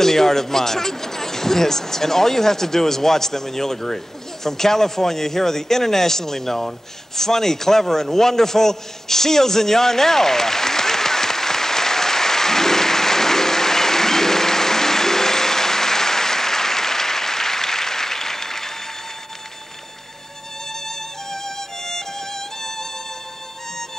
In the art of mind. Yes, and all you have to do is watch them and you'll agree. From California, here are the internationally known, funny, clever, and wonderful Shields and Yarnell.